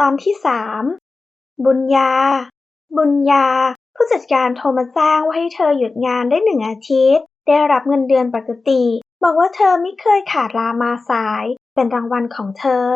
ตอนที่สามบุญญา บุญญา ผู้จัดการโทรมาแจ้งว่าให้เธอหยุดงานได้หนึ่งอาทิตย์ ได้รับเงินเดือนปกติ บอกว่าเธอไม่เคยขาดลามาสาย เป็นรางวัลของเธอ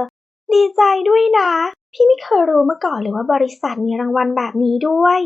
ดีใจด้วยนะ พี่ไม่เคยรู้มาก่อนเลยว่าบริษัทมีรางวัลแบบนี้ด้วย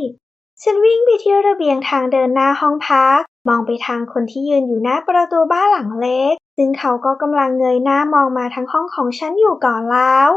ฉันวิ่งไปที่ระเบียงทางเดินหน้าห้องพัก มองไปทางคนที่ยืนอยู่หน้าประตูบ้านหลังเล็ก ซึ่งเขาก็กำลังเงยหน้ามองมาทางห้องของฉันอยู่ก่อนแล้ว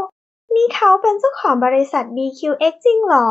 นี่เขาเป็นเจ้าของบริษัท BQX จริงเหรอ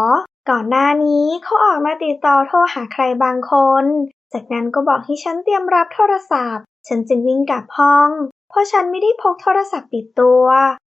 ก่อนหน้านี้เขาออกมาติดต่อโทรหาใครบางคน จากนั้นก็บอกให้ฉันเตรียมรับโทรศัพท์ ฉันจึงวิ่งกลับห้อง เพราะฉันไม่ได้พกโทรศัพท์ติดตัว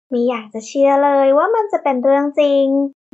ไม่อยากจะเชื่อเลยว่ามันจะเป็นเรื่องจริง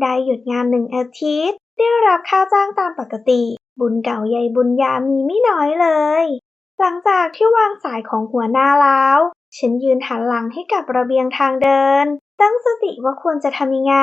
ได้หยุดงานหนึ่งอาทิตย์ ได้รับค่าจ้างตามปกติ บุญเก่าใหญ่บุญยามีไม่น้อยเลย หลังจากที่วางสายของหัวหน้าแล้ว ฉันยืนหันหลังให้กับระเบียงทางเดิน ตั้งสติว่าควรจะทำยังไง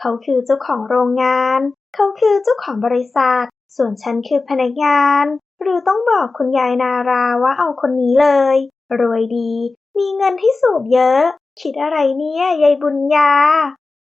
เขาคือเจ้าของโรงงาน เขาคือเจ้าของบริษัท ส่วนฉันคือพนักงาน หรือต้องบอกคุณยายนาราว่าเอาคนนี้เลย รวยดี มีเงินที่สูบเยอะ คิดอะไรเนี่ยยายบุญญา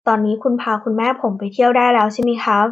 ตอนนี้คุณพาคุณแม่ผมไปเที่ยวได้แล้วใช่ไหมครับ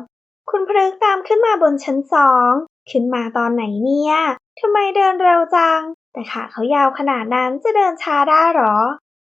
คุณพฤกตามขึ้นมาบนชั้นสอง ขึ้นมาตอนไหนเนี่ยทำไมเดินเร็วจัง แต่ขาเขายาวขนาดนั้นจะเดินช้าได้หรอ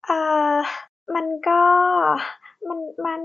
เอ่อ มันก็ มันมัน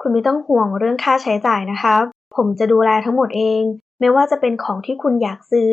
คุณไม่ต้องห่วงเรื่องค่าใช้จ่ายนะครับ ผมจะดูแลทั้งหมดเอง ไม่ว่าจะเป็นของที่คุณอยากซื้อ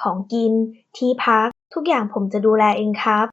ของกิน ที่พัก ทุกอย่างผมจะดูแลเองครับ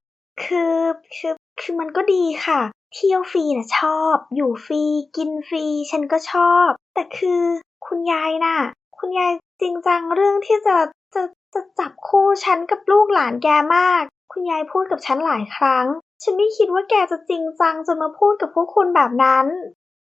คือคือคือมันก็ดีค่ะ เที่ยวฟรีนะชอบ อยู่ฟรีกินฟรีฉันก็ชอบ แต่คือคุณยายน่ะ คุณยายจริงจังเรื่องที่จะจะจะจับคู่ฉันกับลูกหลานแกมาก คุณยายพูดกับฉันหลายครั้ง ฉันไม่คิดว่าแกจะจริงจังจนมาพูดกับพวกคุณแบบนั้น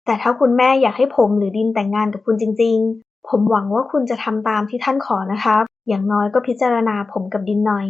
แต่ถ้าคุณแม่อยากให้ผมหรือดินแต่งงานกับคุณจริง ๆ ผมหวังว่าคุณจะทำตามที่ท่านขอนะครับ อย่างน้อยก็พิจารณาผมกับดินหน่อย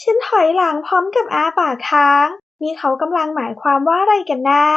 ฉันถอยหลังพร้อมกับอาปากค้าง นี่เขากำลังหมายความว่าอะไรกันแน่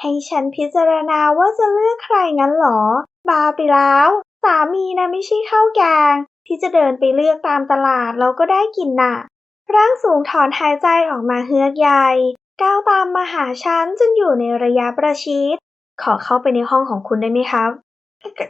ให้ฉันพิจารณาว่าจะเลือกใครงั้นหรอ บาไปแล้ว สามีนะไม่ใช่ข้าวแกง ที่จะเดินไปเลือกตามตลาดแล้วก็ได้กินน่ะ ร่างสูงถอนหายใจออกมาเฮือกใหญ่ ก้าวตามมาหาฉันจนอยู่ในระยะประชิด ขอเข้าไปในห้องของคุณได้ไหมครับ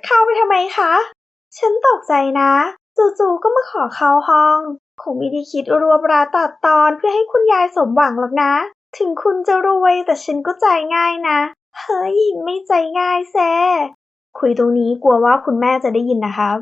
เข้าไปทำไมคะ ฉันตกใจนะจู่ๆก็มาขอเข้าห้อง คงไม่ได้คิดรวบราตัดตอนเพื่อให้คุณยายสมหวังหรอกนะ ถึงคุณจะรวยแต่ฉันก็ใจง่ายนะ เฮ้ย ไม่ใจง่ายแซ่คุยตรงนี้กลัวว่าคุณแม่จะได้ยินนะครับ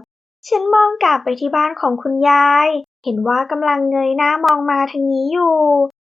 ฉันมองกลับไปที่บ้านของคุณยาย เห็นว่ากำลังเงยหน้ามองมาทางนี้อยู่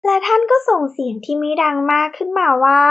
และท่านก็ส่งเสียงที่ไม่ดังมากขึ้นมาว่า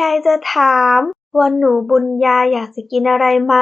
ยายจะถามว่าหนูบุญญาอยากจะกินอะไรไหม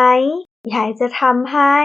ยายจะทำให้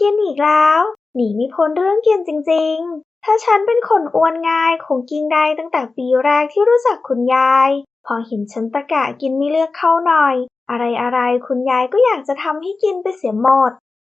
กินอีกแล้ว หนีไม่พ้นเรื่องกินจริง ๆ ถ้าฉันเป็นคนอ้วนง่ายคงกินได้ตั้งแต่ปีแรกที่รู้จักคุณยาย พอเห็นฉันตะกะกินไม่เลือกเข้าหน่อย อะไรอะไรๆคุณยายก็อยากจะทำให้กินไปเสียหมด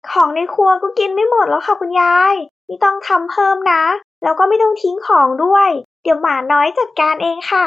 ของในครัวก็กินไม่หมดแล้วค่ะคุณยาย ไม่ต้องทำเพิ่มนะ แล้วก็ไม่ต้องทิ้งของด้วย เดี๋ยวหมาน้อยจัดการเองค่ะ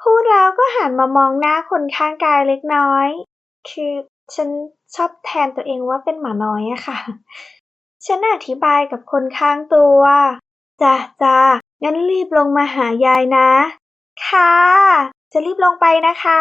พูดแล้วก็หันมามองหน้าคนข้างกายเล็กน้อย คือฉันชอบแทนตัวเองว่าเป็นหมาน้อยอะค่ะ ฉันอธิบายกับคนข้างตัวจ้ะจ้ะงั้นรีบลงมาหายายนะ ค่ะ จะรีบลงไปนะคะ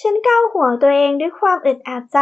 ฉันก้าวหัวตัวเองด้วยความอึดอัดใจ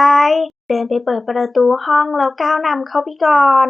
เดินไปเปิดประตูห้องแล้วก้าวนำเข้าไปก่อน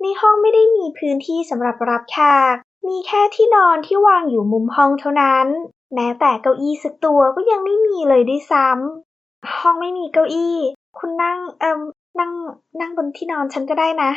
ในห้องไม่ได้มีพื้นที่สำหรับรับแขก มีแค่ที่นอนที่วางอยู่มุมห้องเท่านั้น แม้แต่เก้าอี้สักตัวก็ยังไม่มีเลยด้วยซ้ำห้องไม่มีเก้าอี้ คุณนั่งเอิมนั่งนั่งบนที่นอนฉันก็ได้นะ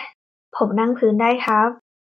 ผมนั่งพื้นได้ครับ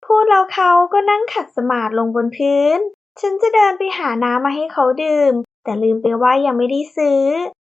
พูดแล้วเขาก็นั่งขัดสมาธิลงบนพื้น ฉันจะเดินไปหาน้ำมาให้เขาดื่ม แต่ลืมไปว่ายังไม่ได้ซื้อ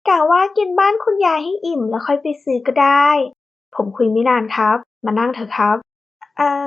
กะว่ากินบ้านคุณยายให้อิ่มแล้วค่อยไปซื้อก็ได้ ผมคุยไม่นานครับ มานั่งเถอะครับ เอ่อ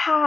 ค่ะ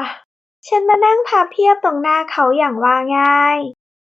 ฉันมานั่งพับเพียบตรงหน้าเขาอย่างว่าง่าย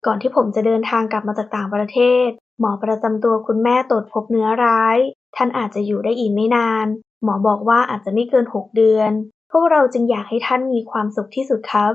ก่อนที่ผมจะเดินทางกลับมาจากต่างประเทศ หมอประจำตัวคุณแม่ตรวจพบเนื้อร้าย ท่านอาจจะอยู่ได้อีกไม่นาน หมอบอกว่าอาจจะไม่เกินหกเดือน พวกเราจึงอยากให้ท่านมีความสุขที่สุดครับ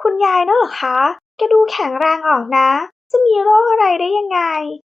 คุณยายน่ะหรอคะ แกดูแข็งแรงออกนะ จะมีโรคอะไรได้ยังไง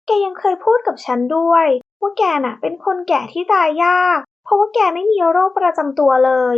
แกยังเคยพูดกับฉันด้วย ว่าแกน่ะ เป็นคนแก่ที่ตายยาก เพราะว่าแกไม่มีโรคประจำตัวเลย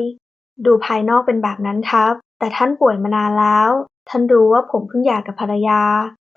ดูภายนอกเป็นแบบนั้นครับ แต่ท่านป่วยมานานแล้ว ท่านรู้ว่าผมเพิ่งหย่ากับภรรยา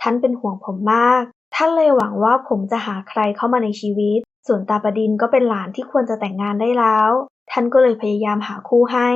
ท่านเป็นห่วงผมมาก ท่านเลยหวังว่าผมจะหาใครเข้ามาในชีวิต ส่วนตาบดินก็เป็นหลานที่ควรจะแต่งงานได้แล้ว ท่านก็เลยพยายามหาคู่ให้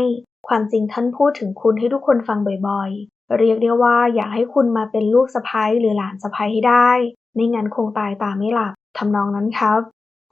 ความจริงท่านพูดถึงคุณให้ทุกคนฟังบ่อยๆ เรียกได้ว่าอยากให้คุณมาเป็นลูกสะใภ้หรือหลานสะใภ้ให้ได้ไม่งั้นคงตายตาไม่หลับทำนองนั้นครับ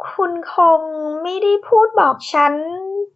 คุณคงไม่ได้พูดบอกฉัน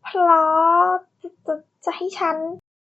เพราะจะจะจะให้ฉัน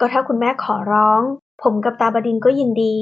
ก็ถ้าคุณแม่ขอร้อง ผมกับตาบดินก็ยินดี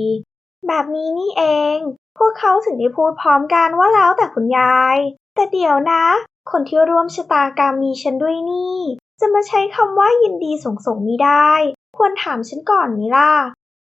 แบบนี้นี่เอง พวกเขาถึงได้พูดพร้อมกันว่าแล้วแต่คุณยาย แต่เดี๋ยวนะ คนที่ร่วมชะตากรรมมีฉันด้วยนี่ จะมาใช้คำว่ายินดีส่งส่งไม่ได้ ควรถามฉันก่อนไหมล่ะ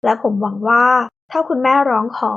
และผมหวังว่า ถ้าคุณแม่ร้องขอ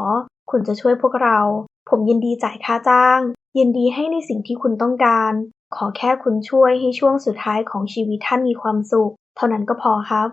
คุณจะช่วยพวกเรา ผมยินดีจ่ายค่าจ้าง ยินดีให้ในสิ่งที่คุณต้องการ ขอแค่คุณช่วยให้ช่วงสุดท้ายของชีวิตท่านมีความสุข เท่านั้นก็พอครับ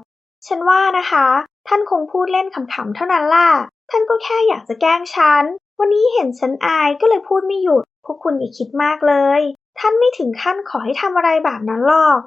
ฉันว่านะคะ ท่านคงพูดเล่นขำๆเท่านั้นล่ะ ท่านก็แค่อยากจะแกล้งฉัน วันนี้เห็นฉันอายก็เลยพูดไม่หยุด พวกคุณอย่าคิดมากเลย ท่านไม่ถึงขั้นขอให้ทำอะไรแบบนั้นหรอก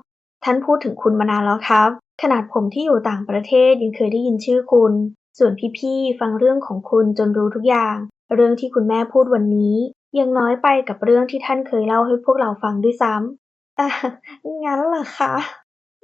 ท่านพูดถึงคุณมานานแล้วครับ ขนาดผมที่อยู่ต่างประเทศยังเคยได้ยินชื่อคุณ ส่วนพี่ๆฟังเรื่องของคุณจนรู้ทุกอย่าง เรื่องที่คุณแม่พูดวันนี้ ยังน้อยไปกับเรื่องที่ท่านเคยเล่าให้พวกเราฟังด้วยซ้ำอะงั้นเหรอคะ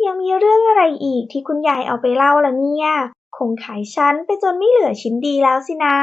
ยังมีเรื่องอะไรอีกที่คุณยายเอาไปเล่าล่ะเนี่ย คงขายฉันไปจนไม่เหลือชิ้นดีแล้วสินะ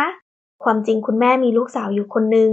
ความจริงคุณแม่มีลูกสาวอยู่คนหนึ่ง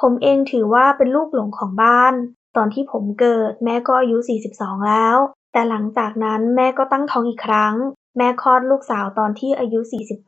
ผมเองถือว่าเป็นลูกหลงของบ้าน ตอนที่ผมเกิดแม่ก็อายุ 42 แล้ว แต่หลังจากนั้นแม่ก็ตั้งท้องอีกครั้ง แม่คลอดลูกสาวตอนที่อายุ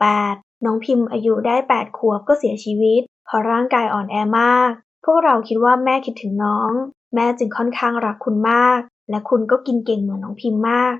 48 น้องพิมพ์อายุได้ 8 ขวบก็เสียชีวิต เพราะร่างกายอ่อนแอมาก พวกเราคิดว่าแม่คิดถึงน้อง แม่จึงค่อนข้างรักคุณมาก และคุณก็กินเก่งเหมือนน้องพิมพ์มาก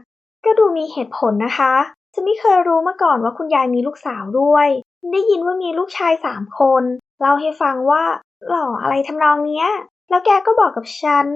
ก็ดูมีเหตุผลนะคะฉันไม่เคยรู้มาก่อนว่าคุณยายมีลูกสาวด้วย ได้ยินว่ามีลูกชายสามคนเล่าให้ฟังว่าหล่ออะไรทำนองเนี้ย แล้วแกก็บอกกับฉัน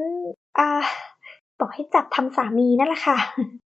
อ่า บอกให้จับทำสามีนั่นแหละค่ะ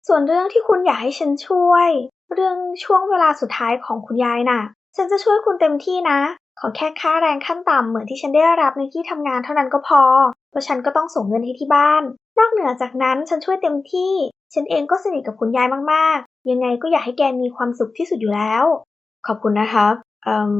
ส่วนเรื่องที่คุณอยากให้ฉันช่วย เรื่องช่วงเวลาสุดท้ายของคุณยายน่ะ ฉันจะช่วยคุณเต็มที่นะ ขอแค่ค่าแรงขั้นต่ำเหมือนที่ฉันได้รับในที่ทำงานเท่านั้นก็พอ เพราะฉันก็ต้องส่งเงินให้ที่บ้าน นอกเหนือจากนั้นฉันช่วยเต็มที่ ฉันเองก็สนิทกับคุณยายมากๆ ยังไงก็อยากให้แกมีความสุขที่สุดอยู่แล้ว ขอบคุณนะครับ เอ่ม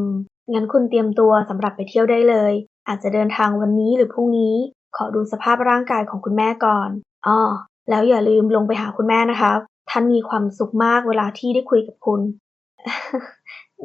งั้นคุณเตรียมตัวสำหรับไปเที่ยวได้เลย อาจจะเดินทางวันนี้หรือพรุ่งนี้ ขอดูสภาพร่างกายของคุณแม่ก่อนอ้อแล้วอย่าลืมลงไปหาคุณแม่นะครับ ท่านมีความสุขมากเวลาที่ได้คุยกับคุณ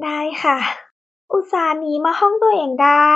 ได้ค่ะ อุตส่าห์หนีมาห้องตัวเองได้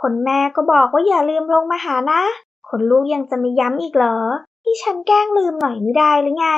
คนแม่ก็บอกว่าอย่าลืมลงมาหานะ คนลูกยังจะไม่ย้ำอีกเหรอ ที่ฉันแกล้งลืมหน่อยไม่ได้หรือไง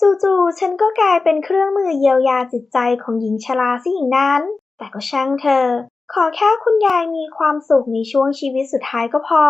จู่ๆฉันก็กลายเป็นเครื่องมือเยียวยาจิตใจของหญิงชราซะอย่างนั้น แต่ก็ช่างเธอ ขอแค่คุณยายมีความสุขในช่วงชีวิตสุดท้ายก็พอ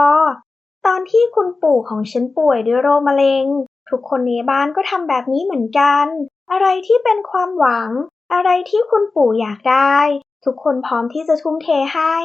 ตอนที่คุณปู่ของฉันป่วยด้วยโรคมะเร็ง ทุกคนในบ้านก็ทำแบบนี้เหมือนกัน อะไรที่เป็นความหวัง อะไรที่คุณปู่อยากได้ ทุกคนพร้อมที่จะทุ่มเทให้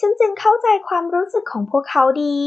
ฉันจึงเข้าใจความรู้สึกของพวกเขาดี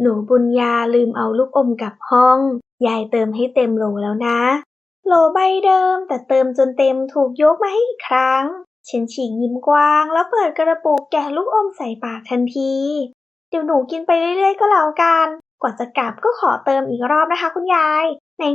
หนูบุญญาลืมเอาลูกอมกลับห้อง ยายเติมให้เต็มโหลแล้วนะ โหลใบเดิมแต่เติมจนเต็มถูกยกมาให้อีกครั้ง ฉันฉีกยิ้มกว้าง แล้วเปิดกระปุกแกะลูกอมใส่ปากทันที เดี๋ยวหนูกินไปเรื่อยๆก็แล้วกัน กว่าจะกลับก็ขอเติมอีกรอบนะคะคุณยาย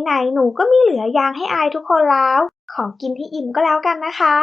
ไหนๆหนูก็มีเหลือยางให้อายทุกคนแล้ว ขอกินให้อิ่มก็แล้วกันนะคะ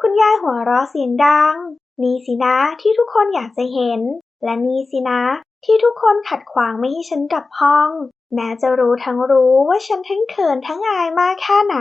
คุณยายหัวเราะเสียงดัง นี่สินะที่ทุกคนอยากจะเห็น และนี่สินะ ที่ทุกคนขัดขวางไม่ให้ฉันกลับห้อง แม้จะรู้ทั้งรู้ว่าฉันทั้งเขินทั้งอายมากแค่ไหน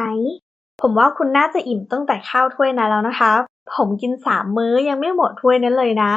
ผมว่าคุณน่าจะอิ่มตั้งแต่ข้าวถ้วยนั้นแล้วนะคะ ผมกินสามมื้อยังไม่หมดถ้วยนั้นเลยนะ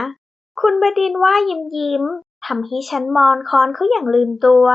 คุณบดินว่ายิ้มยิ้มทำให้ฉันมอนคอนเขาอย่างลืมตัว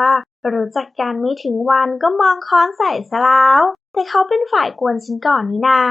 รู้จักกันไม่ถึงวันก็มองค้อนใส่ซะแล้ว แต่เขาเป็นฝ่ายกวนฉันก่อนนี่นา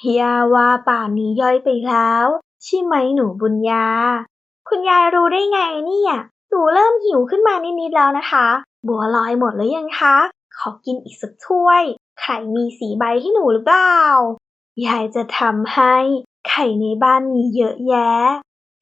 เฮียว่าป่านนี้ย่อยไปแล้ว ใช่ไหมหนูบุญญา คุณยายรู้ได้ไงเนี่ย หนูเริ่มหิวขึ้นมานิดๆแล้วนะคะ บัวลอยหมดหรือยังคะ ขอกินอีกสักถ้วย ไข่มีสีใบให้หนูหรือเปล่า ยายจะทำให้ ไข่ในบ้านมีเยอะแยะ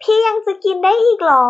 พี่ยังจะกินได้อีกหรอ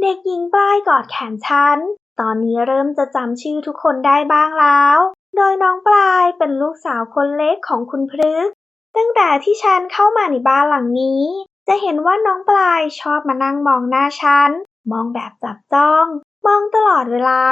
เด็กหญิงปลายกอดแขนฉัน ตอนนี้เริ่มจะจำชื่อทุกคนได้บ้างแล้ว โดยน้องปลายเป็นลูกสาวคนเล็กของคุณพฤก ตั้งแต่ที่ฉันเข้ามาในบ้านหลังนี้ จะเห็นว่าน้องปลายชอบมานั่งมองหน้าฉัน มองแบบจับจ้อง มองตลอดเวลา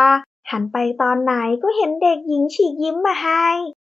หันไปตอนไหนก็เห็นเด็กหญิงฉีกยิ้มมาให้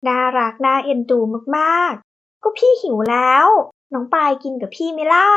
น่ารักน่าเอ็นดูมากๆ ก็พี่หิวแล้ว น้องปลายกินกับพี่ไหมล่ะ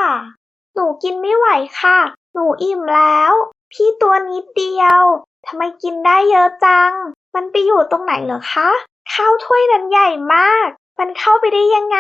หนูกินไม่ไหวค่ะ หนูอิ่มแล้ว พี่ตัวนิดเดียวทำไมกินได้เยอะจัง มันไปอยู่ตรงไหนเหรอคะ ข้าวถ้วยนั้นใหญ่มาก มันเข้าไปได้ยังไง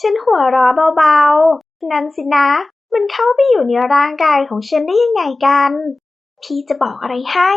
ฉันหัวเราะเบาๆ นั่นสินะ มันเข้าไปอยู่ในร่างกายของฉันได้ยังไงกัน พี่จะบอกอะไรให้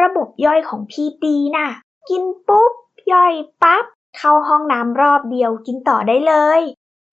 ระบบย่อยของพี่ดีน่ะ กินปุ๊บ ย่อยปั๊บ เข้าห้องน้ำรอบเดียวกินต่อได้เลย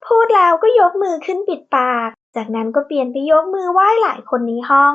พูดแล้วก็ยกมือขึ้นปิดปาก จากนั้นก็เปลี่ยนไปยกมือไหว้หลายคนในห้อง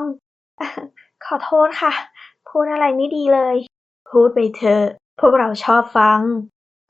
ขอโทษค่ะ พูดอะไรไม่ดีเลย พูดไปเถอะพวกเราชอบฟัง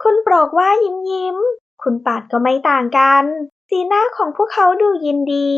คุณโปรกว่ายิ้มยิ้ม คุณปาดก็ไม่ต่างกัน สีหน้าของพวกเขาดูยินดี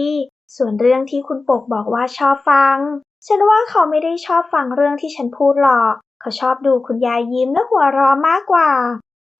ส่วนเรื่องที่คุณปกบอกว่าชอบฟัง ฉันว่าเขาไม่ได้ชอบฟังเรื่องที่ฉันพูดหรอก เขาชอบดูคุณยายยิ้มและหัวเราะมากกว่า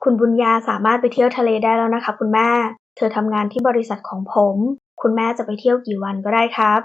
คุณบุญญาสามารถไปเที่ยวทะเลได้แล้วนะคะ คุณแม่ เธอทำงานที่บริษัทของผม คุณแม่จะไปเที่ยวกี่วันก็ได้ครับ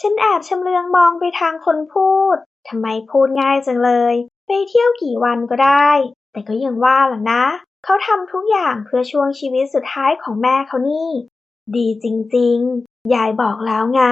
ฉันแอบชำเลืองมองไปทางคนพูดทำไมพูดง่ายจังเลย ไปเที่ยวกี่วันก็ได้ แต่ก็ยังว่าล่ะนะ เขาทำทุกอย่างเพื่อช่วงชีวิตสุดท้ายของแม่เขานี่ ดีจริงๆ ยายบอกแล้วไง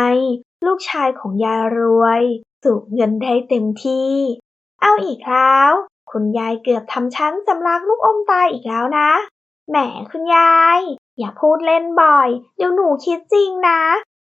ลูกชายของยายรวย สูบเงินได้เต็มที่ เอาอีกแล้วคุณยายเกือบทำฉันสำลักลูกอมตายอีกแล้วนะ แหมคุณยาย อย่าพูดเล่นบ่อย เดี๋ยวหนูคิดจริงนะ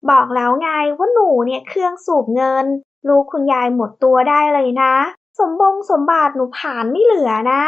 บอกแล้วไงว่าหนูเนี่ยเครื่องสูบเงิน ลูกคุณยายหมดตัวได้เลยนะ สมบงสมบัติหนูผ่านไม่เหลือนะ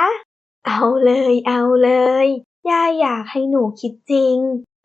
เอาเลยเอาเลยยายอยากให้หนูคิดจริง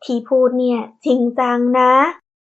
ที่พูดเนี่ยจริงจังนะ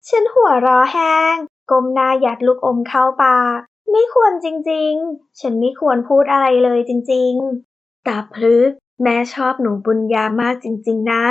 ฉันหัวรอแห้งก้มหน้ายัดลูกอมเข้าปาก ไม่ควรจริงๆ ฉันไม่ควรพูดอะไรเลยจริงๆตาพลึกแม่ชอบหนูบุญญามากจริงๆนะ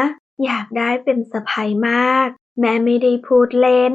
อยากได้เป็นสะใภ้มาก แม่ไม่ได้พูดเล่น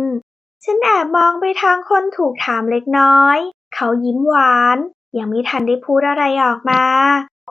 ฉันแอบมองไปทางคนถูกถามเล็กน้อย เขายิ้มหวาน ยังไม่ทันได้พูดอะไรออกมา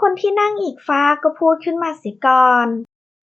คนที่นั่งอีกฟ้ากก็พูดขึ้นมาเสียก่อน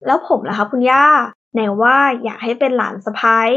แล้วผมล่ะครับคุณย่าไหนว่าอยากให้เป็นหลานสะพ้าย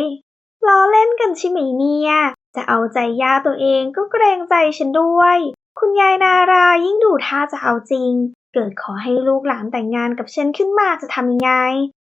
ล้อเล่นกันช่ไหมเนี่ย จะเอาใจย่าตัวเองก็เกรงใจฉันด้วย คุณยายนารายิ่งดูท่าจะเอาจริง เกิดขอให้ลูกหลานแต่งงานกับฉันขึ้นมาจะทำยังไง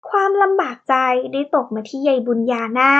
ความลำบากใจได้ตกมาที่ยายบุญญาหน้า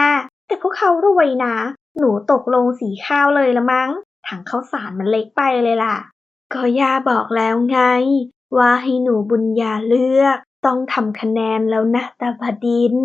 แต่พวกเขารวยนะ หนูตกลงสีข้าวเลยละมั้ง ถังข้าวสารมันเล็กไปเลยล่ะ ก็ย่าบอกแล้วไง ว่าให้หนูบุญญาเลือก ต้องทำคะแนนแล้วนะตาบดิน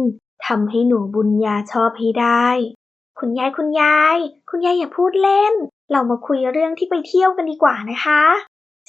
ทำให้หนูบุญญาชอบให้ได้ คุณยายคุณยาย คุณยายอย่าพูดเล่น เรามาคุยเรื่องที่ไปเที่ยวกันดีกว่านะคะ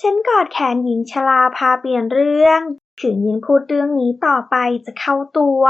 ฉันกอดแขนหญิงชราพาเปลี่ยนเรื่องขืนยังพูดเรื่องนี้ต่อไปจะเข้าตัว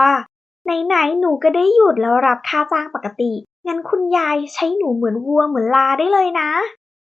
ไหนๆหนูก็ได้หยุดแล้วรับค่าจ้างปกติ งั้นคุณยายใช้หนูเหมือนวัวเหมือนลาได้เลยนะ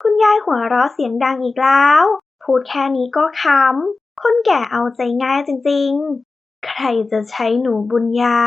คุณยายหัวเราะเสียงดังอีกแล้ว พูดแค่นี้ก็คำคนแก่เอาใจง่ายจริงๆ ใครจะใช้หนูบุญญา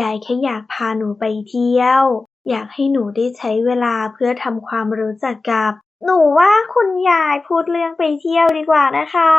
ยายแค่อยากพาหนูไปเที่ยว อยากให้หนูได้ใช้เวลาเพื่อทำความรู้จักกับ หนูว่าคุณยายพูดเรื่องไปเที่ยวดีกว่านะคะ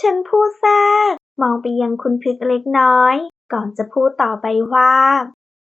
ฉันพูดแทรกมองไปยังคุณพริกเล็กน้อย ก่อนจะพูดต่อไปว่า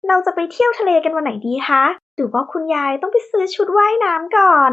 เราจะไปเที่ยวทะเลกันวันไหนดีคะ หรือว่าคุณยายต้องไปซื้อชุดว่ายน้ำก่อน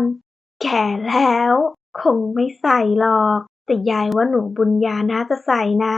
แก่แล้ว คงไม่ใส่หรอก แต่ยายว่าหนูบุญญาน่าจะใส่นะ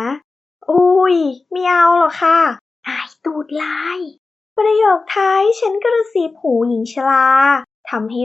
อุ้ยไม่เอาหรอกค่ะอายตูดลาย ประโยคท้ายฉันกระซิบหูหญิงชราทำให้